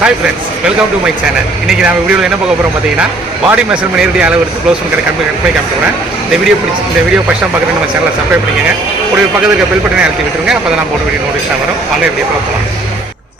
Hi friends welcome to my channel இன்றைக்கி நம்ம வீடியோவில் என்ன பார்க்க போகிறோம் பார்த்தீங்கன்னா பாடி மெஷர்மெண்ட் நேரடி அளவு எடுத்து க்ளோஸ் பண்ணி கம்மி கம்மி காமிக்கிறேன் இந்த வீடியோ பிடிச்சி இந்த வீடியோ ஃபஸ்ட் டைம் பார்க்குறது நம்ம சேனலை சப்ஸ்கிரைப் பண்ணிக்கங்க. ஒரு பக்கத்தில் இருக்க பெல் பட்டனை அழுத்தி விட்டுருங்க. அப்போ தான் நான் போட்டு வீடியோ நோட்டிஃபிகேஷன் வரும். வாங்க எப்படி பார்க்கலாம்.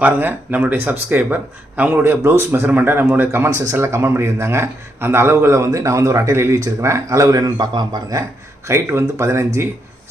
பாருங்கள் நம்மளுடைய சப்ஸ்கிரைபர் அவங்களுடைய ப்ளவுஸ் மெஷர்மெண்ட்டை நம்மளுடைய கமெண்ட் செக்ஷனில் கமெண்ட் பண்ணியிருந்தாங்க. அந்த அளவுகளை வந்து நான் வந்து ஒரு அட்டையில் எழுதி வச்சிருக்கிறேன். அளவுகள் என்னென்னு பார்க்கலாம் பாருங்கள் ஹைட் வந்து பதினஞ்சு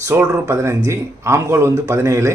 ஷோல்டரு பதினஞ்சு ஆம்கோல் வந்து பதினேழு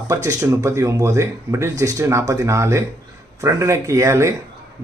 அப்பர் செஸ்ட்டு முப்பத்தி ஒம்பது மிடில் செஸ்ட்டு நாற்பத்தி நாலு ஃப்ரண்ட் நெக் ஏழு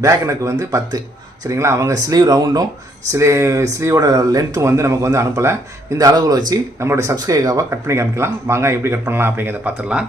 பேக் நெக் வந்து பத்து. சரிங்களா? அவங்க ஸ்லீவ் ரவுண்டும் ஸ்லீ ஸ்லீவோட லென்த்தும் வந்து நமக்கு வந்து அனுப்பலை. இந்த அளவுகளை வச்சு நம்மளோட சப்ஸ்கிரைபாக கட் பண்ணி காமிக்கலாம். வாங்க எப்படி கட் பண்ணலாம் அப்படிங்கிறத பார்த்துடலாம்.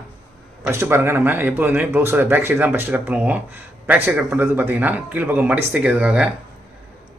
ஃபஸ்ட்டு பாருங்கள் நம்ம எப்போதுமே ப்ளவுஸோட பேக் சைடு தான் ஃபஸ்ட்டு கட் பண்ணுவோம். பேக் சைடு கட் பண்ணுறது பார்த்தீங்கன்னா கீழ் பக்கம் மடிச்சு தைக்கிறதுக்காக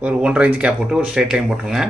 ஒரு ஒன்றரை இன்ச்சு கேப் போட்டு ஒரு ஸ்ட்ரெயிட் லைன் போட்டுருங்க.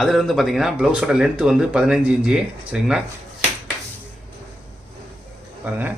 அதில் வந்து பார்த்திங்கன்னா ப்ளவுஸோட லென்த்து வந்து பதினஞ்சு இன்ச்சு சரிங்களா? பாருங்கள்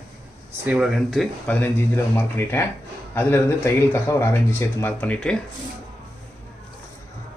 ஸ்லீவோட லென்த்து பதினஞ்சு இன்ச்சில் மார்க் பண்ணிட்டேன். அதிலிருந்து தையலுக்காக ஒரு அரைஞ்சு சேர்த்து மார்க் பண்ணிவிட்டு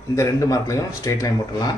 இந்த ரெண்டு மார்க்லையும் ஸ்ட்ரெயிட் லைன் போட்டுடலாம்.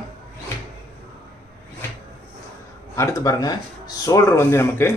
அடுத்து பாருங்கள் ஷோல்டர் வந்து நமக்கு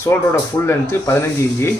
ஷோல்டரோட ஃபுல் லென்த்து பதினஞ்சு இன்ச்சு.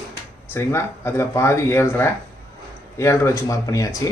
சரிங்களா? அதில் பாதி ஏழரை ஏழரை வச்சு மார்க் பண்ணியாச்சு.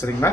சரிங்களா?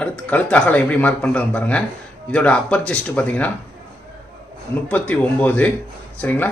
அடுத்து கழுத்து அகலை எப்படி மார்க் பண்ணுறதுன்னு பாருங்கள் இதோட அப்பர் செஸ்ட்டு பார்த்தீங்கன்னா முப்பத்தி ஒம்பது சரிங்களா?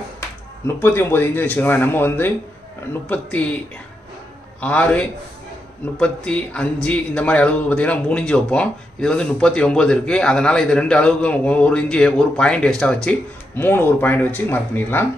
முப்பத்தி ஒம்பது இன்ச்சு வச்சுக்கோங்களேன். நம்ம வந்து முப்பத்தி ஆறு முப்பத்தி அஞ்சு இந்த மாதிரி அளவுக்கு பார்த்தீங்கன்னா மூணு இன்ச்சு வைப்போம். இது வந்து முப்பத்தி ஒம்பது இருக்குது அதனால் இது ரெண்டு அளவுக்கு ஒரு இன்ச்சு ஒரு பாயிண்ட் எக்ஸ்ட்ரா வச்சு மூணு ஒரு பாயிண்ட் வச்சு மார்க் பண்ணிடலாம்.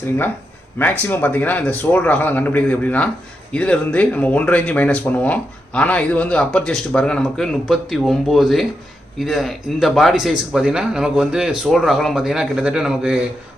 சரிங்களா? மேக்ஸிமம் பார்த்தீங்கன்னா இந்த ஷோல்டர் அகலம் கண்டுபிடிக்கிறது எப்படின்னா இதில் இருந்து நம்ம ஒன்றரை இன்ச்சு மைனஸ் பண்ணுவோம். ஆனால் இது வந்து அப்பர் செஸ்ட் பாருங்கள் நமக்கு முப்பத்தி ஒம்பது இது இந்த பாடி சைஸுக்கு பார்த்தீங்கன்னா நமக்கு வந்து சோல்டர் அகலம் பார்த்தீங்கன்னா கிட்டத்தட்ட நமக்கு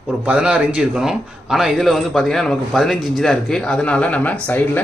ஒரு பதினாறு இன்ச்சு இருக்கணும். ஆனால் இதில் வந்து பார்த்தீங்கன்னா நமக்கு பதினஞ்சு இன்ச்சு தான் இருக்குது அதனால் நம்ம சைடில்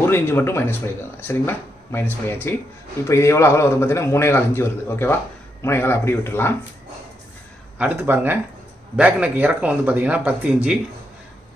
ஒரு இன்ச்சு மட்டும் மைனஸ் பண்ணிக்கோங்க. சரிங்களா? மைனஸ் பண்ணியாச்சு. இப்போ இது எவ்வளோ அகலம் வரும் பார்த்தீங்கன்னா மூணே கால் இன்ச்சு வருது. ஓகேவா மூணே கால் அப்படியே விட்டுடலாம் அடுத்து பாருங்கள் பேக் நெக் இறக்கம் வந்து பார்த்தீங்கன்னா பத்து இன்ச்சு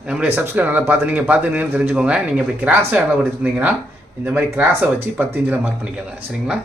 நம்மளுடைய சப்ஸ்கிரைப் நல்லா பார்த்து நீங்கள் பார்த்துருந்தீங்கன்னு தெரிஞ்சுக்கோங்க. நீங்கள் இப்படி கிராஸை அளவு எடுத்துருந்தீங்கன்னா இந்த மாதிரி கிராஸை வச்சு பத்து இன்ச்சில் மார்க் பண்ணிக்கோங்க. சரிங்களா?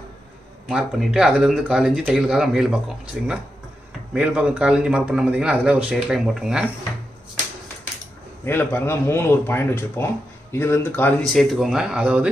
மார்க் பண்ணிவிட்டு அதுலேருந்து கால் தையலுக்காக மேல் பக்கம் சரிங்களா? மேல் பக்கம் காலஞ்சி மார்க் பண்ண பார்த்தீங்கன்னா அதில் ஒரு ஸ்ட்ரெயிட் லைன் போட்டுருங்க. மேலே பாருங்கள் மூணு ஒரு பாயிண்ட் வச்சுருப்போம். இதுலேருந்து கால் சேர்த்துக்கோங்க. அதாவது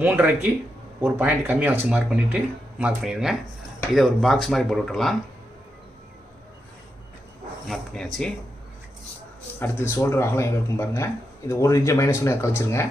மூன்றரைக்கு ஒரு பாயிண்ட் கம்மியாக வச்சு மார்க் பண்ணிவிட்டு மார்க் பண்ணிடுங்க. இதை ஒரு பாக்ஸ் மாதிரி போட்டு விட்டுடலாம். மார்க் பண்ணியாச்சு. அடுத்து ஷோல்டர் அகலம் எவ்வளோ இருக்கும் பாருங்கள் இது ஒரு இன்ச்சு மைனஸ் பண்ணி அதை கழிச்சிருங்க.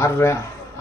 ஆறரை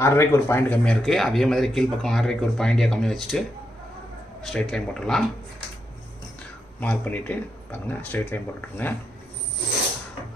ஆறரைக்கு ஒரு பாயிண்ட் கம்மியாக இருக்குது அதே மாதிரி கீழ் பக்கம் ஆறரைக்கு ஒரு பாயிண்டியாக கம்மி வச்சுட்டு ஸ்ட்ரைட் லைன் போட்டுடலாம். மார்க் பண்ணிவிட்டு பாருங்கள் ஸ்ட்ரைட் லைன் போட்டுருங்க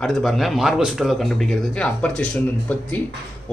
அடுத்து பாருங்கள் மார்பல் சுற்றளவு கண்டுபிடிக்கிறதுக்கு அப்பர் செஸ்ட் வந்து முப்பத்தி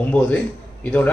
ஒம்பது. இதோட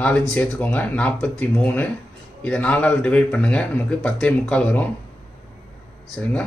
நாலு சேர்த்துக்கோங்க நாற்பத்தி மூணு. இதை நாலால் டிவைட் பண்ணுங்கள் நமக்கு பத்தே முக்கால் வரும். சரிங்களா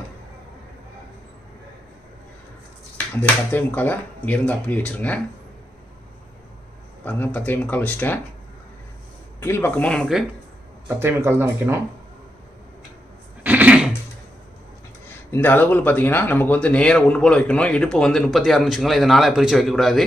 அந்த பத்தே முக்காலை இங்கேருந்து அப்படியே வச்சுருங்க. பாருங்கள் பத்தே முக்கால் வச்சுட்டேன். கீழ் பக்கமும் நமக்கு பத்தே முக்கால் தான் வைக்கணும். இந்த அளவுகள் பார்த்தீங்கன்னா நமக்கு வந்து நேராக ஒன்று போல் வைக்கணும். இடுப்பு வந்து முப்பத்தி ஆறுன்னு வச்சுக்கோங்களேன் இதை நாளாக பிரித்து வைக்கக்கூடாது.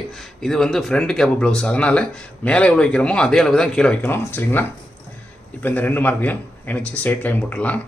இது வந்து ஃப்ரண்ட் கேப் ப்ளவுஸ் அதனால் மேலே எவ்வளோ வைக்கிறோமோ அதே அளவு தான் கீழே வைக்கணும். சரிங்களா? இப்போ இந்த ரெண்டு மார்க்கையும் இணைச்சி ஸ்ட்ரெயிட் லைன் போட்டுடலாம்.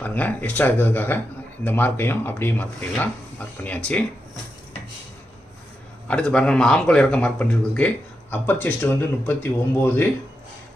பாருங்கள் எக்ஸ்ட்ரா இருக்கிறதுக்காக இந்த மார்க்கையும் அப்படியே மார்க் பண்ணிடலாம். மார்க் பண்ணியாச்சு. அடுத்து பாருங்கள் நம்ம ஆம்கோல் இறக்க மார்க் பண்ணிருக்கிறதுக்கு அப்பர் செஸ்ட் வந்து முப்பத்தி ஒம்பது.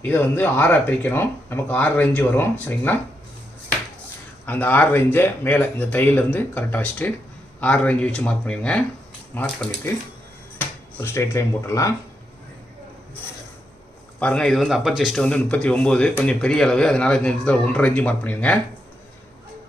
இதை வந்து ஆறாக பிரிக்கணும். நமக்கு ஆறு ரேஞ்சு வரும் சரிங்களா? அந்த ஆறு ரேஞ்சை மேலே இந்த தையிலேருந்து கரெக்டாக வச்சுட்டு ஆறு ரேஞ்சு வச்சு மார்க் பண்ணிடுங்க. மார்க் பண்ணிவிட்டு ஒரு ஸ்ட்ரெயிட் லைன் போட்டுடலாம். பாருங்கள் இது வந்து அப்பர் செஸ்ட் வந்து முப்பத்தி ஒம்பது. கொஞ்சம் பெரிய அளவு அதனால் இந்த இடத்துல ஒன்றரை இன்ச்சு மார்க் பண்ணிடுங்க.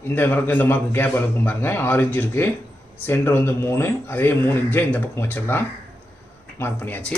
இந்த மார்க்கு இந்த மார்க்கு கேப் அளவுக்கும் பாருங்கள் ஆறு இன்ச்சு இருக்குது சென்டர் வந்து மூணு அதே மூணு இன்ச்சை இந்த பக்கம் வச்சிடலாம். மார்க் பண்ணியாச்சு.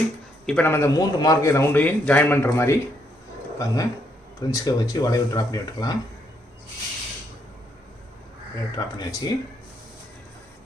இப்போ நம்ம இந்த மூன்று மார்க்கை ரவுண்டையும் ஜாயின் பண்ணுற மாதிரி பாருங்கள் பிரின்ஸ்கை வச்சு வளைவு ட்ரா பண்ணி விட்டுக்கலாம். ட்ரா பண்ணியாச்சு.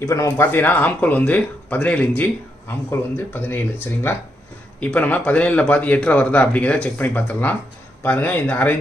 இப்போ நம்ம பார்த்தீங்கன்னா ஆம்கோல் வந்து பதினேழு இன்ச்சு ஆம்கோல் வந்து பதினேழு சரிங்களா? இப்போ நம்ம பதினேழில் பார்த்து எட்டரை வருதா அப்படிங்கிறத செக் பண்ணி பார்த்துடலாம் பாருங்கள் இந்த அரை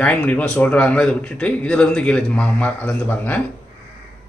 ஜாயின் பண்ணிடுவோம் சொல்கிறாங்களா இதை விட்டுட்டு இதிலேருந்து கீழே மா மா அளந்து பாருங்கள்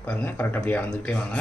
பாருங்கள் கரெக்டாக அப்படியே அளந்துக்கிட்டே வாங்க.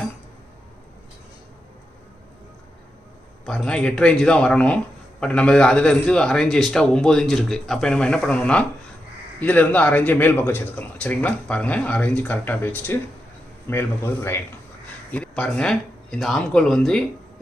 பாருங்கள் எட்டரை இன்ச்சு தான் வரணும். பட் நம்ம அதுலேருந்து அரை இன்ச்சு எக்ஸ்ட்ரா ஒம்பது இன்ச்சு இருக்குது அப்போ நம்ம என்ன பண்ணணும்னா இதிலேருந்து அரை இன்ச்சு மேல் பக்கம் சேர்த்துக்கணும். சரிங்களா? பாருங்கள் அரை இன்ச்சு கரெக்டாக அப்படி வச்சுட்டு மேல் பக்கம் லைன் இது பாருங்கள் இந்த ஆம்கோல் வந்து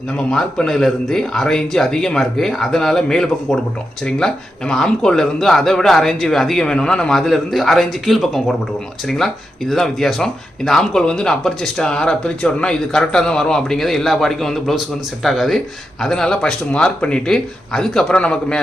நம்ம மார்க் பண்ணதுலேருந்து அரை இன்ச்சு அதிகமாக இருக்குது அதனால் மேல் பக்கம் கோடுபட்டோம் சரிங்களா? நம்ம ஆம்கோல்ல இருந்து அதை விட அரை இன்ச்சு அதிகம் வேணும்னா நம்ம அதிலிருந்து அரை இன்ச்சு கீழ் பக்கம் போடப்பட்டுக்கணும். சரிங்களா? இதுதான் வித்தியாசம். இந்த ஆம்கோல் வந்து நான் அப்பர் செஸ்ட் ஆறாக பிரித்து விடணும்னா இது கரெக்டாக தான் வரும் அப்படிங்கிறது எல்லா பாடிக்கும் வந்து ப்ளவுஸுக்கு வந்து செட் ஆகாது. அதனால் ஃபஸ்ட்டு மார்க் பண்ணிவிட்டு அதுக்கப்புறம் நமக்கு மே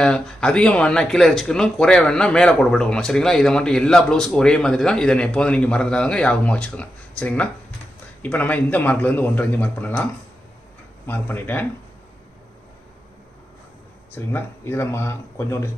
அதிகம் வேணால் கீழே வச்சுக்கணும் குறைய வேணால் மேலே கோடுபட்டுக்கணும் சரிங்களா? இதை மட்டும் எல்லா ப்ளவுஸுக்கும் ஒரே மாதிரி தான் இதை எப்போதும் நீங்கள் மறந்துடாதாங்க யாபகமாக வச்சுக்கோங்க. சரிங்களா? இப்போ நம்ம இந்த மார்க்லேருந்து ஒன்றரை இஞ்சு மார்க் பண்ணலாம். மார்க் பண்ணிட்டேன். சரிங்களா? இதில் மா கொஞ்சோண்டு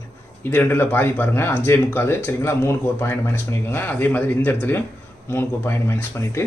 இது ரெண்டில் பாதி பாருங்கள் அஞ்சே முக்கால் சரிங்களா? மூணுக்கு ஒரு பாயிண்ட் மைனஸ் பண்ணிக்கோங்க. அதே மாதிரி இந்த இடத்துலையும் மூணுக்கு ஒரு பாயிண்ட் மைனஸ் பண்ணிவிட்டு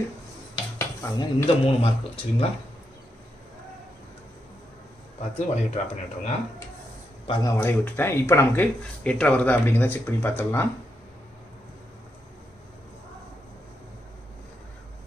பாருங்கள் இந்த மூணு மார்க்கு சரிங்களா? பார்த்து வளைவு ட்ரா பண்ணி விட்ருங்க பாருங்கள் வளைய விட்டுட்டேன். இப்போ நமக்கு எட்டரை வருதா அப்படிங்கிறத செக் பண்ணி பார்த்துடலாம்.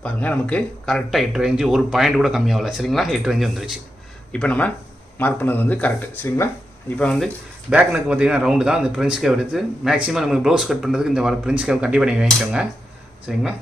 பாருங்கள் நமக்கு கரெக்டாக எட்டு ரேஞ்சு ஒரு பாயிண்ட் கூட கம்மியாகல சரிங்களா? எட்டு ரேஞ்சு வந்துருச்சு. இப்போ நம்ம மார்க் பண்ணது வந்து கரெக்டு சரிங்களா? இப்போ வந்து பேக் நெக் பார்த்தீங்கன்னா ரவுண்டு தான். அந்த ஃப்ரெஞ்ச் கேவ் எடுத்து மேக்ஸிமம் நமக்கு ப்ளவுஸ் கட் பண்ணுறதுக்கு இந்த ஃப்ரெஞ்ச் கேவ் கண்டிப்பாக நீங்கள் வாங்கிக்கோங்க. சரிங்களா?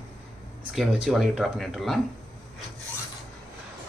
ஸ்கேல் வச்சு வளைவு ட்ரா பண்ணி விட்டுறலாம்.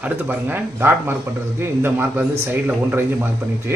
அடுத்து பாருங்கள் டாட் மார்க் பண்ணுறதுக்கு இந்த மார்க்கில் வந்து சைடில் ஒன்றரை இன்ச்சு மார்க் பண்ணிவிட்டு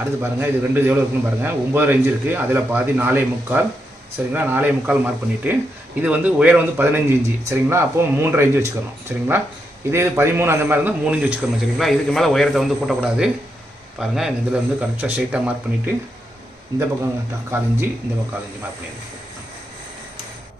அடுத்து பாருங்கள் இது ரெண்டு எவ்வளோ இருக்குன்னு பாருங்கள் ஒம்பது இன்ச்சு இருக்குது அதில் பாதி நாலே முக்கால் சரிங்களா? நாலே முக்கால் மார்க் பண்ணிவிட்டு இது வந்து உயரம் வந்து பதினஞ்சு இன்ச்சு சரிங்களா? அப்போ மூன்றரை இன்ச்சு வச்சுக்கணும் சரிங்களா? இதே இது பதிமூணு அந்த மாதிரி இருந்தால் மூணு இன்ச்சு வச்சுக்கணும் சரிங்களா? இதுக்கு மேலே உயரத்தை வந்து கூட்டக்கூடாது. பாருங்கள் இந்த இதில் வந்து கரெக்டாக ஸ்ட்ரைட்டாக மார்க் பண்ணிவிட்டு இந்த பக்கம் கால் இந்த பக்கம் காலஞ்சி மார்க் பண்ணிடுங்க.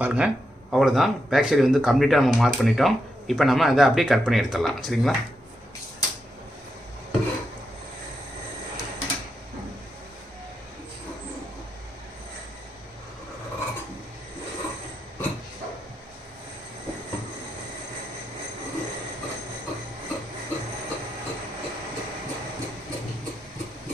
பாருங்கள் அவ்வளோதான் பேக் சைடு வந்து கம்ப்ளீட்டாக நம்ம மார்க் பண்ணிட்டோம். இப்போ நம்ம அதை அப்படியே கட் பண்ணி எடுத்துடலாம் சரிங்களா?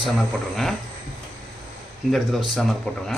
உஷா மார்க் போட்டுருங்க. இந்த இடத்துல ஒரு மார்க் போட்டுருங்க.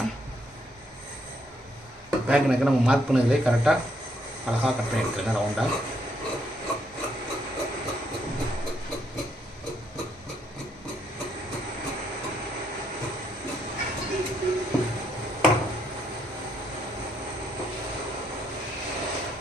பேக் நெக்கு நம்ம மார்க் பண்ணதிலே கரெக்டாக அழகாக கட் பண்ணி எடுத்துருங்க ரவுண்டாக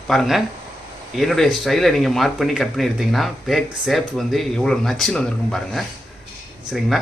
பாருங்கள் என்னுடைய ஸ்டைலை நீங்கள் மார்க் பண்ணி கட் பண்ணி எடுத்தீங்கன்னா பேக் ஷேப் வந்து எவ்வளோ நச்சுன்னு வந்திருக்கும் பாருங்கள் சரிங்களா?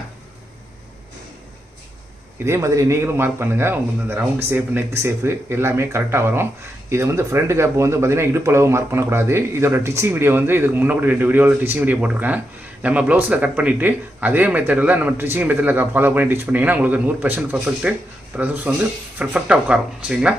இதே மாதிரி நீங்களும் மார்க் பண்ணுங்கள் உங்களுக்கு இந்த ரவுண்டு ஷேப் நெக் சேஃபு எல்லாமே கரெக்டாக வரும். இதை வந்து ஃப்ரண்ட் கேப் வந்து பார்த்திங்கன்னா இடுப்பளவு மார்க் பண்ணக்கூடாது. இதோட டிச்சிங் வீடியோ வந்து இதுக்கு முன்னாடி ரெண்டு வீடியோவில் டிச்சிங் வீடியோ போட்டிருக்கேன். நம்ம ப்ளவுஸில் கட் பண்ணிவிட்டு அதே மெத்தடில் நம்ம டிச்சிங் மெத்தடில் ஃபாலோ பண்ணி டிச் பண்ணிங்கன்னா உங்களுக்கு நூறு பர்சன்ட் பர்ஃபெக்ட்டு ப்ரசஸ் வந்து பர்ஃபெக்டாக உட்காரும். சரிங்களா?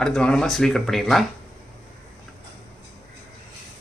அடுத்து வாங்க நம்ம ஸ்லீவ் கட் பண்ணிடலாம்.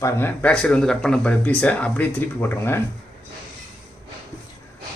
பாருங்கள் பேக் சைடு வந்து கட் பண்ண பாரு பீஸை அப்படியே திருப்பி போட்டுருங்க.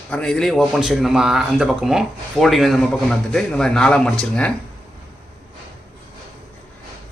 பாருங்கள் இதுலேயும் ஓப்பன் ஷேட் நம்ம அந்த பக்கமும் ஃபோல்டிங் வந்து நம்ம பக்கம் நடந்துட்டு இந்த மாதிரி நாலாக மடிச்சிருங்க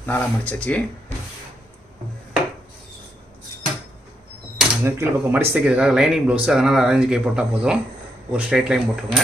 நாலாக மடிச்சாச்சு அந்த கீழே பக்கம் மடிச்சு தைக்கிறதுக்காக லைனிங் ப்ளவுஸ் அதனால் அரேஞ்ச் கை போட்டால் போதும். ஒரு ஸ்ட்ரைட் லைன் போட்டுருங்க.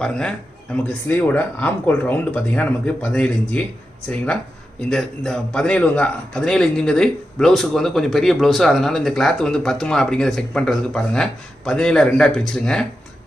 பாருங்கள் நமக்கு ஸ்லீவோட ஆம் கோல் ரவுண்டு பார்த்திங்கன்னா நமக்கு பதினேழு இன்ச்சு. சரிங்களா? இந்த இந்த பதினேழுங்க பதினேழு இன்ச்சுங்கிறது ப்ளவுஸுக்கு வந்து கொஞ்சம் பெரிய ப்ளவுஸு அதனால் இந்த கிளாத் வந்து பத்துமா அப்படிங்கிறத செக் பண்ணுறதுக்கு பாருங்கள் பதினேழு ரெண்டாக பிரிச்சுருங்க.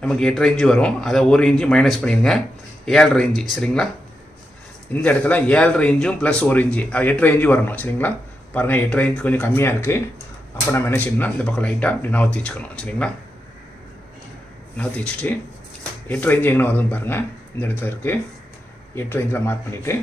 நமக்கு எட்டரை இன்ச்சு வரும். அதை ஒரு இன்ச்சு மைனஸ் பண்ணிடுங்க. ஏழரை இன்ச்சு சரிங்களா? இந்த இடத்துல ஏழரை இன்ச்சும் ப்ளஸ் ஒரு இன்ச்சு எட்டரை இன்ச்சு வரணும் சரிங்களா? பாருங்கள் எட்டரை இன்ச்சு கொஞ்சம் கம்மியாக இருக்குது அப்போ நம்ம என்ன செய்யணும்னா இந்த பக்கம் லைட்டாக இப்படி நகர்த்தி வச்சுக்கணும் சரிங்களா? நகர்த்தி வச்சுட்டு எட்டரை இன்ச்சு எங்கே வருதுன்னு பாருங்கள் இந்த இடத்துல இருக்குது எட்டரை இன்ச்சில் மார்க் பண்ணிவிட்டு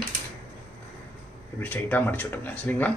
இப்படி ஸ்ட்ரைட்டாக மடிச்சு விட்ருங்க சரிங்களா?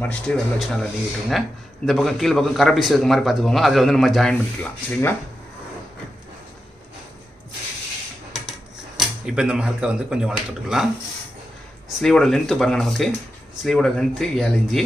மடிச்சுட்டு வெளில வச்சு நல்லா நீ விட்டுருங்க. இந்த பக்கம் கீழ் பக்கம் கரை பீஸ் இருக்க மாதிரி பார்த்துக்கோங்க. அதில் வந்து நம்ம ஜாயின் பண்ணிக்கலாம். சரிங்களா? இப்போ இந்த மார்க்கை வந்து கொஞ்சம் வளர்த்து விட்டுக்கலாம். ஸ்லீவோட லென்த்து பாருங்கள் நமக்கு. ஸ்லீவோட லென்த்து ஏழு இஞ்சி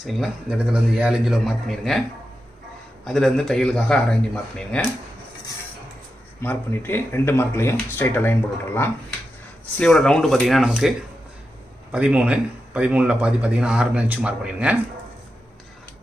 சரிங்களா? இந்த இடத்துல வந்து ஏழு இஞ்சில் மார்க் பண்ணிடுங்க அதுலேருந்து தையலுக்காக அரை இன்ச்சு மார்க் பண்ணிடுங்க மார்க் பண்ணிவிட்டு ரெண்டு மார்க்லேயும் ஸ்ட்ரைட்டாக லைன் போட்டு விட்டுறலாம். ஸ்லீவோட ரவுண்டு பார்த்தீங்கன்னா நமக்கு பதிமூணு பதிமூணில் பாதி பார்த்தீங்கன்னா ஆறு இன்ச்சு மார்க் பண்ணிடுங்க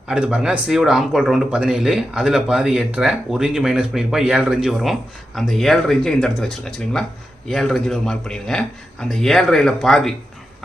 அடுத்து பாருங்கள் ஸ்லீவோட ஆம்கோல் ரவுண்டு பதினேழு அதில் பாதி எட்டரை ஒரு இன்ச்சு மைனஸ் பண்ணியிருப்போம் ஏழு இன்ச்சு வரும். அந்த ஏழரை இன்ச்சு இந்த இடத்துல வச்சுருக்கேன் சரிங்களா? ஏழரை இன்ச்சில் ஒரு மார்க் பண்ணிடுங்க அந்த ஏழரையில் பாதி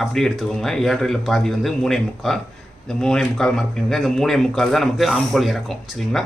அப்படியே எடுத்துக்கோங்க. ஏழரையில் பாதி வந்து மூணே முக்கால். இந்த மூணே முக்கால் மார்க் பண்ணிடுங்க இந்த மூணே முக்கால் தான் நமக்கு ஆம்கோல் இறக்கும் சரிங்களா?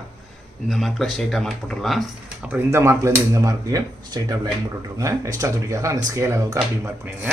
இந்த மார்க்கில் ஸ்ட்ரைட்டாக மார்க் போட்டுடலாம். அப்புறம் இந்த மார்க்லேருந்து இந்த மார்க்கையும் ஸ்ட்ரைட்டாக லைன் போட்டு விட்ருங்க எக்ஸ்ட்ரா துடிக்காக அந்த ஸ்கேல் அளவுக்கு அப்படியே மார்க் பண்ணிடுங்க.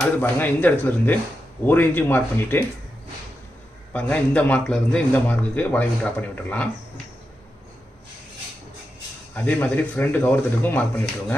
அடுத்து பாருங்கள் இந்த இடத்துல இருந்து ஒரு இன்ச்சு மார்க் பண்ணிவிட்டு பாருங்கள் இந்த மார்க்லேருந்து இந்த மார்க்குக்கு வளைவு ட்ரா பண்ணி விட்டுடலாம். அதே மாதிரி ஃப்ரண்ட் கவர் தட்டுக்கும் மார்க் பண்ணி விட்ருங்க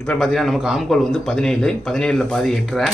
இப்போ பார்த்தீங்கன்னா நமக்கு ஆம்கோல் வந்து பதினேழு பதினேழில் பாதி எட்டரை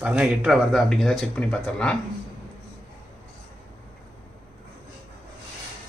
பாருங்கள் எட்டரை வருதா அப்படிங்கிறத செக் பண்ணி பார்த்துடலாம்.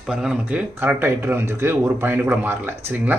பாருங்கள் நமக்கு கரெக்டாக எட்டரை வந்திருக்கு. ஒரு பாயிண்ட் கூட மாறல. சரிங்களா?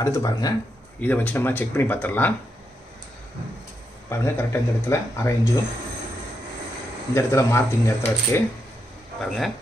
அடுத்து பாருங்கள் இதை வச்சு நம்ம செக் பண்ணி பார்த்துடலாம். பாருங்கள் கரெக்டாக இந்த இடத்துல அரை இன்ச்சும் இந்த இடத்துல மார்க் இந்த இடத்துல இருக்குது பாருங்கள்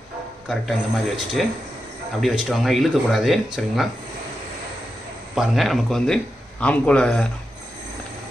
கரெக்டாக இந்த மாதிரி வச்சுட்டு அப்படியே வச்சுட்டு வாங்க. இழுக்கக்கூடாது. சரிங்களா? பாருங்கள் நமக்கு வந்து ஆம்கோல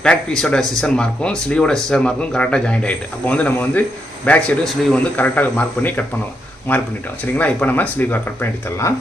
பேக் பீஸோட சிசன் மார்க்கும் ஸ்லீவோட சிசன் மார்க்கும் கரெக்டாக ஜாயிண்ட் ஆகிட்டு அப்போ வந்து நம்ம வந்து பேக் சைடும் ஸ்லீவ் வந்து கரெக்டாக மார்க் பண்ணி கட் பண்ணுவோம் மார்க் பண்ணிட்டோம். சரிங்களா? இப்போ நம்ம ஸ்லீவாக கட் பண்ணி எடுத்துடலாம்.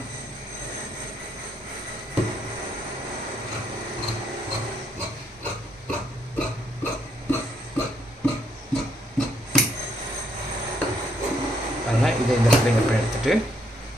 பாருங்கள் இதை இந்த இடத்துல கட் பண்ணி எடுத்துகிட்டு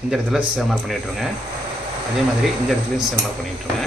இந்த இடத்துல சேமார் பண்ணிட்டுருங்க. அதே மாதிரி இந்த இடத்துலையும் சேமார் பண்ணிட்டுருங்க.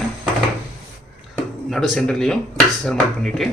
நடு சென்டர்லேயும் சேமார் பண்ணிவிட்டு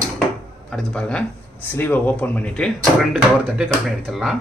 அடுத்து பாருங்கள் ஸ்லீவை ஓப்பன் பண்ணிவிட்டு ஃப்ரண்ட் கவர் தட்டு கட் பண்ணி எடுத்துடலாம்.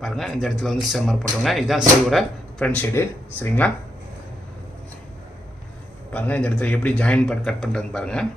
பாருங்கள் இந்த இடத்துல வந்து செம்மர் போட்டுருங்க இதுதான் ஸ்லீவோட ஃப்ரண்ட் சைடு சரிங்களா? பாருங்கள் இந்த இடத்துல எப்படி ஜாயின் பட் கட் பண்ணுறதுன்னு பாருங்கள்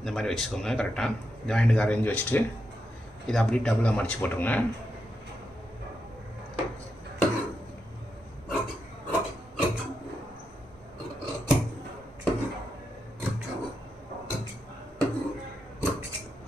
இந்த மாதிரி வச்சுக்கோங்க கரெக்டாக ஜாயிண்ட்டுக்கு அரேஞ்ச் வச்சுட்டு இதை அப்படியே டபுளாக மடித்து போட்டுருங்க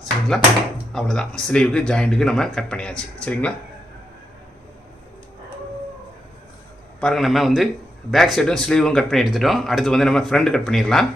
சரிங்களா அவ்வளோதான் ஸ்லீவுக்கு ஜாயிண்ட்டுக்கு நம்ம கட் பண்ணியாச்சு. சரிங்களா? பாருங்கள் நம்ம வந்து பேக் சைடும் ஸ்லீவும் கட் பண்ணி எடுத்துட்டோம். அடுத்து வந்து நம்ம ஃப்ரண்ட் கட் பண்ணிடலாம்.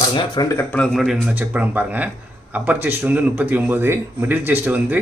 பாருங்கள் ஃப்ரண்ட் கட் பண்ணதுக்கு முன்னாடி என்ன செக் பண்ண பாருங்கள் அப்பர் செஸ்ட் வந்து முப்பத்தி ஒம்பது மிடில் செஸ்ட்டு வந்து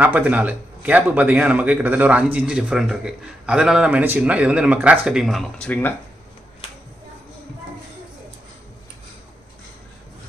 நாற்பத்தி நாலு. கேப்பு பார்த்தீங்கன்னா நமக்கு கிட்டத்தட்ட ஒரு அஞ்சு இன்ச்சு டிஃப்ரெண்ட் இருக்குது அதனால் நம்ம என்ன செய்யணும்னா இதை வந்து நம்ம கிராஸ் கட்டிங் பண்ணணும். சரிங்களா?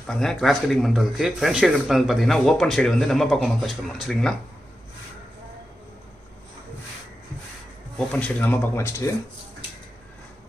பாருங்கள் கிராஸ் கட்டிங் பண்ணுறதுக்கு ஃப்ரண்ட் ஷேட் கட் பண்ணுறது பார்த்தீங்கன்னா ஓப்பன் ஷேடு வந்து நம்ம பக்கம் பக்கம் வச்சுக்கணும். சரிங்களா? ஓப்பன் ஷேடு நம்ம பக்கம் வச்சுட்டு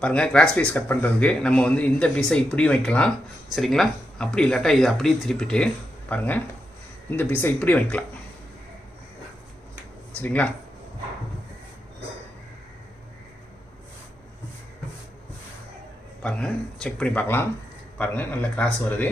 பாருங்கள் கிராஸ் பீஸ் கட் பண்ணுறதுக்கு நம்ம வந்து இந்த பீஸை இப்படியும் வைக்கலாம். சரிங்களா? அப்படி இல்லாட்டா இதை அப்படியே திருப்பிட்டு பாருங்கள் இந்த பீஸை இப்படியும் வைக்கலாம். சரிங்களா? பாருங்கள் செக் பண்ணி பார்க்கலாம். பாருங்கள் நல்ல கிராஸ் வருது.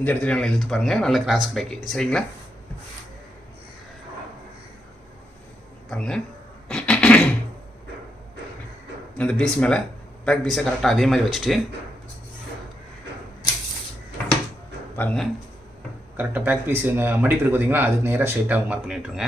இந்த இடத்துல நல்லா இழுத்து பாருங்கள் நல்ல கிராஸ் கிடைக்கு. சரிங்களா? பாருங்கள் அந்த பீஸ் மேலே பேக் பீஸை கரெக்டாக அதே மாதிரி வச்சுட்டு பாருங்கள் கரெக்டாக பேக் பீஸ் இந்த மடிப்பு இருக்கு பார்த்தீங்களா அதுக்கு நேராக ஸ்ட்ரைட்டாக மார்க் பண்ணி விட்டுருங்க.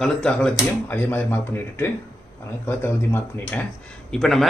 கழுத்து அகலத்தையும் அதே மாதிரி மார்க் பண்ணி விட்டுட்டு பாருங்கள் கழுத்து அகலத்தையும் மார்க் பண்ணிவிட்டேன் இப்போ நம்ம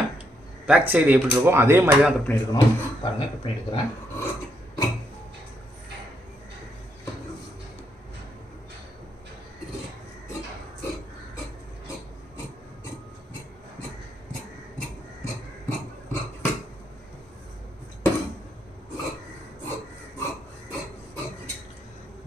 பேக் சைடு எப்படி இருக்கோ அதே மாதிரி தான் கட் பண்ணி எடுக்கணும் பாருங்கள் கட் பண்ணி எடுக்கிறேன்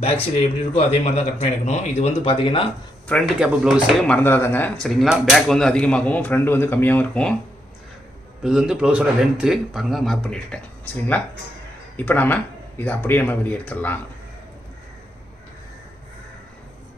பேக் சைடு எப்படி இருக்கோ அதே மாதிரி தான் கட் பண்ணிக்கணும் இது வந்து பார்த்தீங்கன்னா ஃப்ரண்ட் கேப்பு ப்ளவுஸு மறந்துடாதாங்க சரிங்களா? பேக் வந்து அதிகமாகவும் ஃப்ரண்ட் வந்து கம்மியாகவும் இருக்கும். இது வந்து ப்ளவுஸோட லென்த்து பாருங்கள் மார்க் பண்ணிவிட்டேன் சரிங்களா? இப்போ நாம் இதை அப்படியே நம்ம வெளியே எடுத்துடலாம்.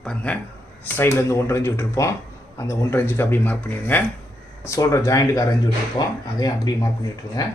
பாருங்கள் சைட்லேருந்து ஒன்றரை இன்ச்சு விட்டுருப்போம். அந்த ஒன்றரை இஞ்சுக்கு அப்படியே மார்க் பண்ணிடுங்க. ஷோல்டர் ஜாயிண்ட்டுக்கு அரைஞ்சு விட்டுருப்போம். அதையும் அப்படியே மார்க் பண்ணி விட்டுருங்க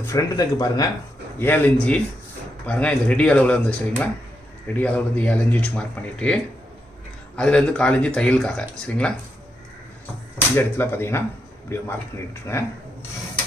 அடுத்து ஃப்ரண்ட் நெக்கு பாருங்கள் ஏழு இன்ச்சு. பாருங்கள் இந்த ரெடி அளவில் இருந்து சரிங்களா? ரெடி அளவில் இருந்து ஏழு இன்ச்சு வச்சு மார்க் பண்ணிவிட்டு அதுலேருந்து கால் இன்ச்சு தையலுக்காக சரிங்களா? இந்த இடத்துல பார்த்தீங்கன்னா இப்படி மார்க் பண்ணிட்டுருங்க.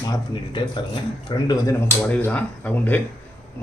மார்க் பண்ணிவிட்டு பாருங்கள் ஃப்ரெண்டு வந்து நமக்கு வளைவு தான். ரவுண்டு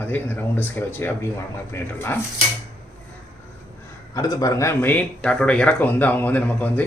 அதே இந்த ரவுண்டு ஸ்கேல் வச்சு அப்படியே மார்க் பண்ணிட்டுருலாம் அடுத்து பாருங்கள் மெயின் டாட்டோட இறக்கம் வந்து அவங்க வந்து நமக்கு வந்து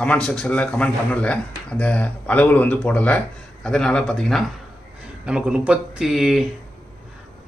கமெண்ட் செக்ஷனில் கமெண்ட் பண்ணலை. அந்த அளவில் வந்து போடலை. அதனால் பார்த்தீங்கன்னா நமக்கு முப்பத்தி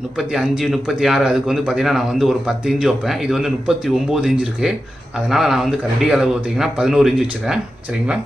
முப்பத்தி அஞ்சு முப்பத்தி ஆறு அதுக்கு வந்து பார்த்திங்கன்னா நான் வந்து ஒரு பத்து இன்ச்சு வைப்பேன். இது வந்து முப்பத்தி ஒம்பது இன்ச்சு இருக்குது அதனால் நான் வந்து கரடி அளவு பார்த்திங்கன்னா பதினோரு இன்ச்சு வச்சுருக்கேன் சரிங்களா?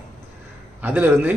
அதிலிருந்து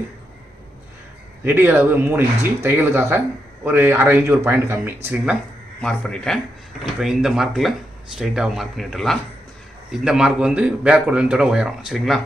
ரெடி அளவு மூணு இன்ச்சு. தையலுக்காக ஒரு அரை இன்ச்சு ஒரு பாயிண்ட் கம்மி. சரிங்களா? மார்க் பண்ணிட்டேன். இப்போ இந்த மார்க்கில் ஸ்ட்ரைட்டாக மார்க் பண்ணி விட்டுடலாம் இந்த மார்க் வந்து பேக்கோட லென்த்தோட உயரம். சரிங்களா?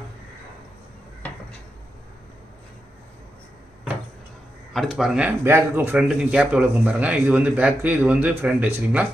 அடுத்து பாருங்கள் பேக்குக்கும் ஃப்ரண்ட்டுக்கும் கேப் எவ்வளோ இருக்கும் பாருங்கள் இது வந்து பேக்கு இது வந்து ஃப்ரண்ட்டு சரிங்களா?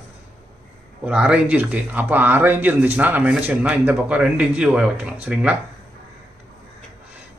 ஒரு அரை இன்ச்சு இருக்குது அப்போ அரை இன்ச்சு இருந்துச்சுன்னா நம்ம என்ன செய்யணும்னா இந்த பக்கம் ரெண்டு இன்ச்சு வைக்கணும் சரிங்களா?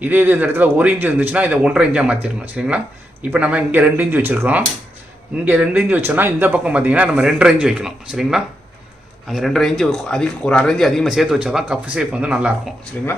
இதே இது இந்த இடத்துல ஒரு இன்ச்சு இருந்துச்சுன்னா இதை ஒன்றரை இன்ச்சாக மாற்றிடணும் சரிங்களா? இப்போ நம்ம இங்கே ரெண்டு இன்ச்சு வச்சுருக்கோம் இங்கே ரெண்டு இன்ச்சு வச்சோன்னா இந்த பக்கம் பார்த்தீங்கன்னா நம்ம ரெண்டரை இன்ச்சு வைக்கணும் சரிங்களா? அந்த ரெண்டரை இன்ச்சு அதிக ஒரு அரை இன்ச்சு அதிகமாக சேர்த்து வச்சா தான் கப் ஷேப் வந்து நல்லாயிருக்கும் சரிங்களா?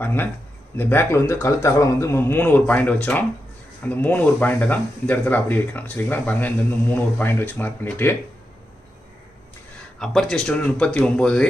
பாருங்கள் இந்த பேக்கில் வந்து கழுத்தகலம் வந்து மூணு ஒரு பாயிண்ட் வச்சோம். அந்த மூணு ஒரு பாயிண்ட்டை தான் இந்த இடத்துல அப்படி வைக்கணும். சரிங்களா? பாருங்கள் இந்த வந்து மூணு ஒரு பாயிண்ட் வச்சு மார்க் பண்ணிவிட்டு அப்பர் செஸ்ட் வந்து முப்பத்தி ஒம்பது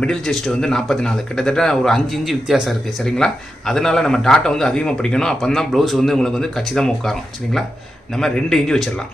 மிடில் செஸ்ட் வந்து நாற்பத்தி நாலு. கிட்டத்தட்ட ஒரு அஞ்சு இஞ்சு வித்தியாசம் இருக்குது சரிங்களா? அதனால் நம்ம டாட்டை வந்து அதிகமாக படிக்கணும். அப்போ தான் ப்ளவுஸ் வந்து உங்களுக்கு வந்து கச்சிதமாக உட்காரும். சரிங்களா? நம்ம ரெண்டு இஞ்சி வச்சிடலாம்.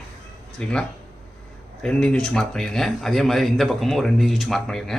சரிங்களா? ரெண்டு இஞ்சி வச்சு மார்க் பண்ணிடுங்க. அதே மாதிரி இந்த பக்கமும் ஒரு ரெண்டு இஞ்சி வச்சு மார்க் பண்ணிடுங்க.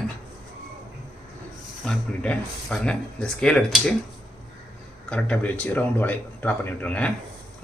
மார்க் பண்ணிவிட்டேன் பாருங்கள் இந்த ஸ்கேல் எடுத்துகிட்டு கரெக்டாக அப்படி வச்சு ரவுண்டு வலை ட்ரா பண்ணி விட்டுருங்க.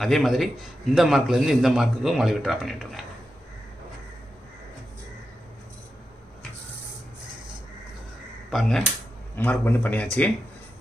அதே மாதிரி இந்த மார்க்லேருந்து இந்த மார்க்குக்கும் வளைவு ட்ரா பண்ணி பாருங்கள் மார்க் பண்ணி பண்ணியாச்சு.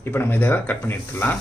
இப்போ நம்ம இதை கட் பண்ணி எடுத்துடலாம்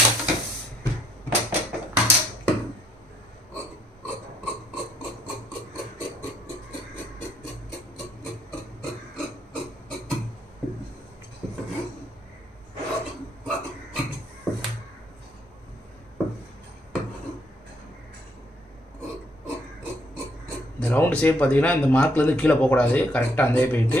இந்த ரவுண்டு ஷேப் பார்த்தீங்கன்னா இந்த மார்க்லேருந்து கீழே போகக்கூடாது. கரெக்டாக அந்த போயிட்டு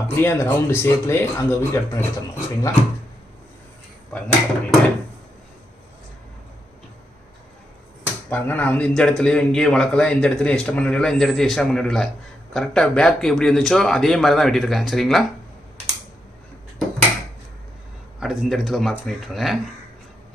அப்படியே அந்த ரவுண்டு ஷேப்லேயே அங்கே போய் கட் பண்ணி எடுத்துடணும். சரிங்களா? பாருங்கள் கட் பாருங்கள் நான் வந்து இந்த இடத்துலையும் இங்கேயும் வளர்க்கல இந்த இடத்துலையும் எக்ஸ்ட்ரா பண்ண முடியல இந்த இடத்துலையும் எக்ஸ்ட்ரா பண்ண முடியல. கரெக்டாக பேக் எப்படி இருந்துச்சோ அதே மாதிரி தான் வெட்டியிருக்கேன் சரிங்களா? அடுத்து இந்த இடத்துல மார்க் பண்ணிட்டுருங்க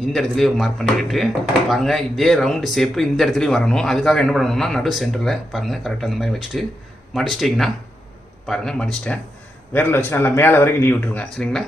இந்த இடத்துலையும் ஒரு மார்க் பண்ணிக்கிட்டு பாருங்கள் இதே ரவுண்டு ஷேப்பு இந்த இடத்துலையும் வரணும். அதுக்காக என்ன பண்ணணும்னா நடு சென்டரில் பாருங்கள் கரெக்டாக அந்த மாதிரி வச்சுட்டு மடிச்சிட்டிங்கன்னா பாருங்கள் மடிச்சிட்டேன். விரலை வச்சு நல்லா மேலே வரைக்கும் நீ விட்டுருங்க சரிங்களா?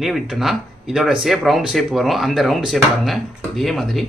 நீ விட்டோன்னா இதோட ஷேப் ரவுண்டு ஷேப் வரும். அந்த ரவுண்டு ஷேப் பாருங்கள் இதே மாதிரி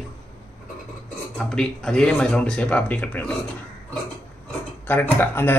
அப்படி அதே மாதிரி ரவுண்டு ஷேப்பை அப்படியே கட் பண்ணி விட்டுருங்க. கரெக்டாக அந்த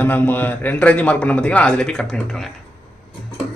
நம்ம ரெண்டரைஞ்சு ரெண்டரை மார்க் பண்ண பார்த்தீங்கன்னா அதில் போய் கட் பண்ணி விட்டுருங்க.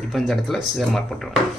இப்போ இந்த இடத்துல சிசர் மார்க் போட்டுருவேன்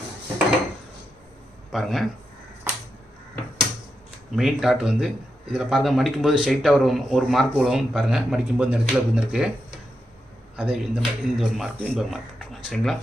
பாருங்கள் மெயின் டாட் வந்து இதில் பாருங்கள் மடிக்கும்போது ஸ்ட்ரைட்டாக ஒரு ஒரு மார்க் விழுவும் பாருங்கள் மடிக்கும்போது இந்த இடத்துல வந்துருக்கு அதே இந்த மாதிரி இந்த ஒரு மார்க் இந்த ஒரு மார்க் சரிங்களா?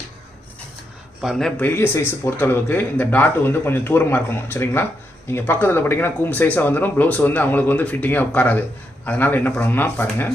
பாருங்கள் பெரிய சைஸ் பொறுத்தளவுக்கு இந்த டாட் வந்து கொஞ்சம் தூரமாக இருக்கணும். சரிங்களா? நீங்கள் பக்கத்தில் பார்த்தீங்கன்னா கூம்பு சைஸாக வந்துடும் ப்ளவுஸ் வந்து அவங்களுக்கு வந்து ஃபிட்டிங்காக உட்காராது. அதனால் என்ன பண்ணணும்னா பாருங்கள்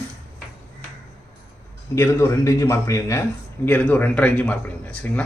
இங்கேருந்து ஒரு ரெண்டு இன்ச்சு மார்க் பண்ணிடுங்க. இங்கேருந்து ஒரு ரெண்டரை இன்ச்சு மார்க் பண்ணிடுங்க. சரிங்களா?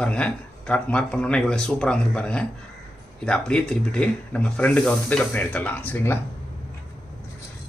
பாருங்கள் டாட் மார்க் பண்ணோன்னா இவ்வளோ சூப்பராக வந்துருக்கு பாருங்கள் இதை அப்படியே திருப்பிட்டு நம்ம ஃப்ரெண்டு கவர்த்துட்டு கட் எடுத்துடலாம். சரிங்களா?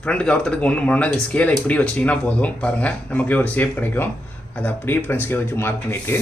ஃப்ரெண்டு கவர்த்துக்கு ஒன்றும் பண்ணோன்னா இந்த ஸ்கேலை இப்படி வச்சிட்டிங்கன்னா போதும். பாருங்கள் நமக்கு ஒரு ஷேப் கிடைக்கும். அதை அப்படியே ஃப்ரண்ட் ஸ்கேல் வச்சு மார்க் பண்ணிவிட்டு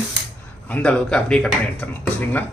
அந்த அளவுக்கு அப்படியே கட் பண்ணி எடுத்துடணும். சரிங்களா?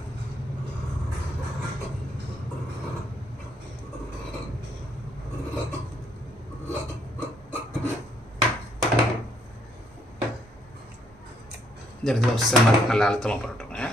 இந்த இடத்துல செம்ம நல்லா அழுத்தமாக போட்டுருங்க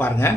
பாருங்கள்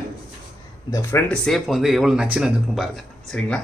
இந்த ஃப்ரண்ட் ஷேப் வந்து எவ்வளோ நச்சுன்னு வந்திருக்கும் பாருங்கள் சரிங்களா?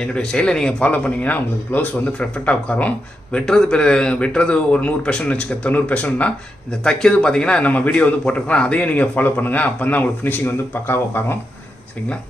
என்னுடைய ஸ்டைலை நீங்கள் ஃபாலோ பண்ணீங்கன்னா உங்களுக்கு ப்ளவுஸ் வந்து பெர்ஃபெக்டாக உட்காரும். வெட்டுறது பெரு வெட்டுறது ஒரு நூறு பெர்சன்ட் வச்சுக்க தொண்ணூறு பெர்சன்ட்னா இந்த தைக்கிறது பார்த்தீங்கன்னா நம்ம வீடியோ வந்து போட்டிருக்கோம் அதையும் நீங்கள் ஃபாலோ பண்ணுங்கள் அப்போ தான் உங்களுக்கு ஃபினிஷிங் வந்து பக்காவாக உட்காரும். சரிங்களா?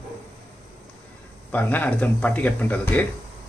பாருங்கள் அடுத்து நம்ம பட்டி கட் பண்ணுறதுக்கு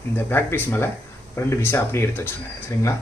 இந்த பேக் பீஸ் மேலே ரெண்டு பீஸை அப்படியே எடுத்து வச்சுருங்க. சரிங்களா?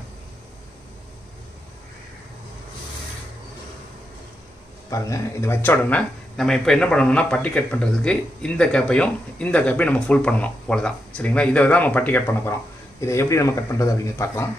பாருங்கள் இது வச்ச உடனே நம்ம இப்போ என்ன பண்ணணும்னா பட்டி கட் பண்ணுறதுக்கு இந்த கேப்பையும் இந்த கேப்பையும் நம்ம ஃபுல் பண்ணணும். அவ்வளோதான் சரிங்களா? இதை தான் நம்ம பட்டி கட் பண்ண போகிறோம் இதை எப்படி நம்ம கட் பண்ணுறது அப்படிங்கிறது பார்க்கலாம்.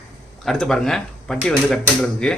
அடுத்து பாருங்கள் பட்டி வந்து கட் பண்ணுறதுக்கு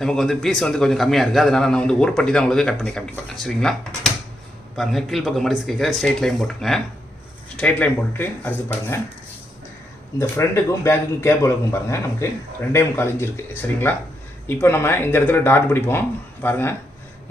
நமக்கு வந்து பீஸ் வந்து கொஞ்சம் கம்மியாக இருக்குது அதனால் நான் வந்து ஒரு பட்டி தான் உங்களுக்கு கட் பண்ணி காமிக்க சரிங்களா? பாருங்கள் கீழ்ப்பக்கம் மடிச்சு கேட்க ஸ்ட்ரெயிட் லைன் போட்டுருங்க ஸ்ட்ரெயிட் லைன் போட்டுட்டு அடுத்து பாருங்கள் இந்த ஃப்ரண்ட்டுக்கும் பேக்குக்கும் கேப் இருக்கும் பாருங்கள் நமக்கு ரெண்டே முக்கால் இன்ச்சு இருக்குது சரிங்களா? இப்போ நம்ம இந்த இடத்துல டாட் பிடிப்போம். பாருங்கள்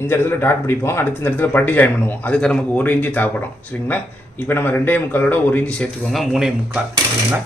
இந்த இடத்துல டாட் பிடிப்போம். அடுத்து இந்த இடத்துல பட்டி ஜாயின் பண்ணுவோம். அதுக்கு நமக்கு ஒரு இஞ்சி தேவைப்படும். சரிங்களா? இப்போ நம்ம ரெண்டே முக்காலோட ஒரு இஞ்சி சேர்த்துக்கோங்க. மூணே முக்கால். சரிங்களா?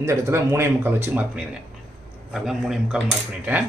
இந்த இடத்துல மூணே முக்கால் வச்சு மார்க் பண்ணிடுங்க. பாருங்கள் மூணே முக்கால் மார்க் பண்ணிட்டேன்.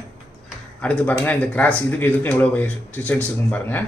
அடுத்து பாருங்கள் இந்த கிராஸ் இதுக்கு இதுக்கும் எவ்வளோ டிஸ்டன்ஸ் இருக்குன்னு பாருங்கள்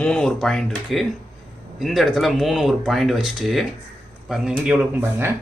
மூணு ஒரு பாயிண்ட் இருக்குது இந்த இடத்துல மூணு ஒரு பாயிண்ட் வச்சுட்டு பாருங்கள் இங்கே எவ்வளோ இருக்கும் பாருங்கள்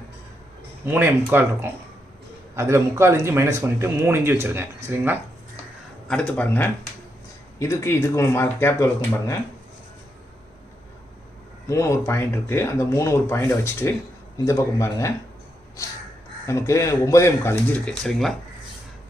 மூணே முக்கால் இருக்கும். அதில் முக்கால் இஞ்சி மைனஸ் பண்ணிவிட்டு மூணு இஞ்சி வச்சுருங்க. சரிங்களா? அடுத்து பாருங்கள் இதுக்கு இதுக்கு மார்க் கேப் எவ்வளோ இருக்கும் பாருங்கள் மூணு ஒரு பாயிண்ட் இருக்குது அந்த மூணு ஒரு பாயிண்ட்டை வச்சுட்டு இந்த பக்கம் பாருங்கள் நமக்கு ஒன்பதே முக்கால் இஞ்சு இருக்குது சரிங்களா?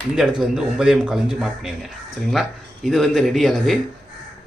இந்த இடத்துல இருந்து ஒன்பதே முக்கால் இஞ்சு மார்க் பண்ணிடுங்க. சரிங்களா? இது வந்து ரெடி அளவு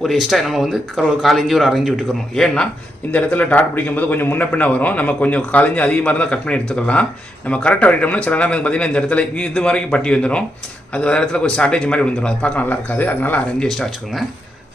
ஒரு எக்ஸ்ட்ரா நம்ம வந்து கர- ஒரு அரைஞ்சி விட்டுக்கணும். ஏன்னா இந்த இடத்துல டாட் பிடிக்கும்போது கொஞ்சம் முன்ன பின்ன வரும். நம்ம கொஞ்சம் கால் அதிகமாக இருந்தால் கட் பண்ணி எடுத்துக்கலாம். நம்ம கரெக்டாக வெட்டிட்டோம்னா சில நேரம் பார்த்தீங்கன்னா இந்த இடத்துல இது வரைக்கும் பட்டி வந்துடும் அது அந்த இடத்துல கொஞ்சம் ஷார்டேஜ் மாதிரி விழுந்துடும் அது பார்க்க நல்லா இருக்காது. அதனால அரைஞ்சி எக்ஸ்ட்ரா வச்சுக்கோங்க.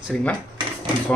சரிங்களா? இப்போ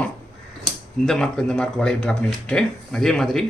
இந்த மார்க் இந்த மார்க் வளைவு ட்ராப் பண்ணி விட்டுட்டு அதே மாதிரி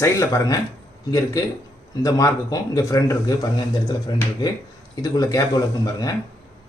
சைடில் பாருங்கள் இங்கே இருக்குது இந்த மார்க்குக்கும் இங்கே ஃப்ரெண்ட் இருக்குது பாருங்கள் இந்த இடத்துல ஃப்ரெண்ட் இருக்குது இதுக்குள்ளே கேப் எவ்வளோ இருக்கும் பாருங்கள்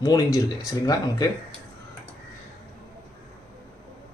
மூணு இன்ச்சு இருக்குது சரிங்களா? நமக்கு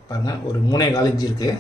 பாருங்கள் ஒரு மூணே கால் இன்ச்சு இருக்குது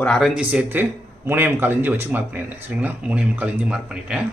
ஒரு அரைஞ்சி சேர்த்து மூணே முக்கால் இன்ச்சு வச்சு மார்க் பண்ணியிருந்தேன் சரிங்களா? மூணே முக்கால் இன்ச்சு மார்க் பண்ணிவிட்டேன்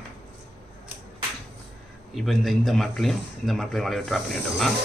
இப்போ இந்த இந்த மார்க்லேயும் இந்த மார்க்லேயும் வளைவு ட்ரா பண்ணி விட்டுடலாம்.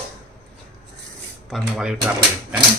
பாருங்கள் வளைவு ட்ரா பண்ணி விட்டேன்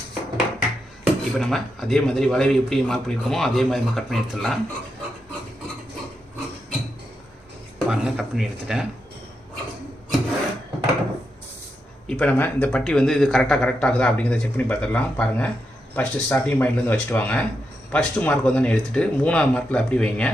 இப்போ நம்ம அதே மாதிரி வளைவு எப்படி மார்க் பண்ணியிருக்கோமோ அதே மாதிரி நம்ம கட் பண்ணி எடுத்துடலாம். பாருங்கள் கட் பண்ணி எடுத்துட்டேன். இப்போ நம்ம இந்த பட்டி வந்து இது கரெக்டாக கரெக்ட் ஆகுதா அப்படிங்கிறத செக் பண்ணி பார்த்துடலாம். பாருங்கள் ஃபஸ்ட்டு ஸ்டார்டிங் பாயிண்ட்லேருந்து வச்சுட்டு வாங்க. ஃபஸ்ட்டு மார்க் வந்து நான் எடுத்துகிட்டு மூணாவது மார்க்கில் அப்படி வைங்க.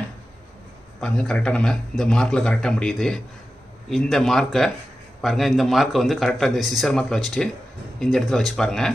பாருங்கள் கரெக்டாக நம்ம இந்த மார்க்கில் கரெக்டாக முடியுது. இந்த மார்க்கை பாருங்கள் இந்த மார்க்கை வந்து கரெக்டாக இந்த சிசர் மார்க்கில் வச்சுட்டு இந்த இடத்துல வச்சு பாருங்கள்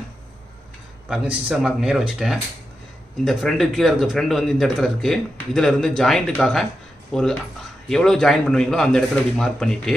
பாருங்கள் சிசர் மார்க் நேராக வச்சுட்டேன். இந்த ஃப்ரெண்டு கீழே இருக்க ஃப்ரெண்டு வந்து இந்த இடத்துல இருக்குது இதில் இருந்து ஜாயிண்ட்டுக்காக ஒரு எவ்வளோ ஜாயின் பண்ணுவீங்களோ அந்த இடத்துல இப்படி மார்க் பண்ணிவிட்டு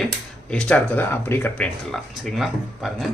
எக்ஸ்ட்ரா இருக்கதை அப்படியே கட் பண்ணி எடுத்துடலாம். சரிங்களா? பாருங்கள்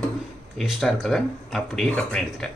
எக்ஸ்ட்ரா இருக்கதை அப்படியே கட் பண்ணி எடுத்துட்டேன்.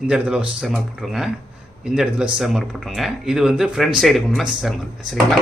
இந்த இடத்துல ஒரு சிசர் போட்டுருங்க. இந்த இடத்துல சிசர் போட்டுருங்க. இது வந்து ஃப்ரண்ட் சைடு கொண்டுனா சிசர் சரிங்களா?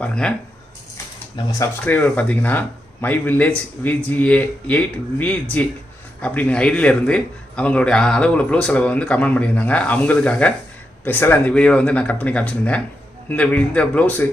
பாருங்கள் நம்ம சப்ஸ்கிரைபர் பார்த்தீங்கன்னா my village VGA eight VG அப்படிங்கிற ஐடியில் இருந்து அவங்களுடைய அளவுள்ள ப்ளவுஸ் அளவை வந்து கமெண்ட் பண்ணியிருந்தாங்க. அவங்களுக்காக ஸ்பெஷலாக இந்த வீடியோவில் வந்து நான் கட் பண்ணி காமிச்சிருந்தேன். இந்த வி- இந்த ப்ளவுஸு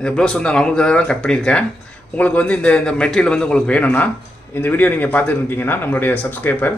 இந்த ப்ளவுஸ் வந்து அவங்களுக்காக தான் கட் பண்ணியிருக்கேன். உங்களுக்கு வந்து இந்த இந்த மெட்டீரியல் வந்து உங்களுக்கு வேணும்னா இந்த வீடியோ நீங்கள் பார்த்துருந்தீங்கன்னா நம்மளுடைய சப்ஸ்கிரைபர்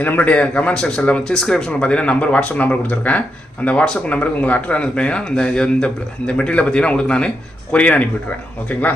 நம்மளுடைய கமெண்ட் செக்ஷனில் வந்து டிஸ்கிரிப்ஷனில் பார்த்தீங்கன்னா நம்பர் வாட்ஸ்அப் நம்பர் கொடுத்துருக்கேன். அந்த வாட்ஸ்அப் நம்பருக்கு உங்களுக்கு அட்ரஸ் அனுப்பினீங்கன்னா இந்த இந்த இந்த மெட்டீரியலை பார்த்தீங்கன்னா உங்களுக்கு நான் கொரியர் அனுப்பிவிட்றேன் ஓகேங்களா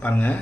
பாருங்கள்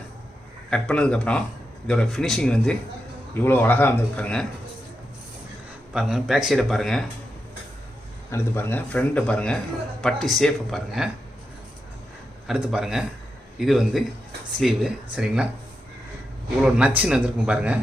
கட் பண்ணதுக்கப்புறம் இதோட ஃபினிஷிங் வந்து இவ்வளோ அழகாக வந்திருக்காங்க பாருங்கள் பேக் சைடை பாருங்கள் அடுத்து பாருங்கள் ஃப்ரண்ட்டை பாருங்கள் பட்டி சேஃபை பாருங்கள் அடுத்து பாருங்கள் இது வந்து ஸ்லீவு சரிங்களா? இவ்வளோ நச்சுன்னு வந்திருக்கும் பாருங்கள்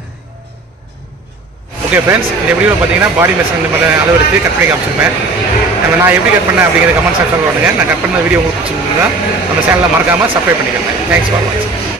ஓகே ஃப்ரெண்ட்ஸ் இந்த வீடியோவில் பார்த்தீங்கன்னா பாடி மெஷர்மெண்ட் அளவு எடுத்து கட் பண்ணி காமிச்சிருப்பேன். நம்ம நான் எப்படி கட் பண்ணேன் அப்படிங்கிற கமெண்ட் செக்ஷன் பண்ணுங்கள் நான் கட் பண்ண வீடியோ உங்களுக்கு பிடிச்சிருந்தா நம்ம சேனலில் மறக்காமல் சப்ஸ்கிரைப் பண்ணிக்கிறேன் தேங்க்ஸ் ஃபார் வாட்சிங்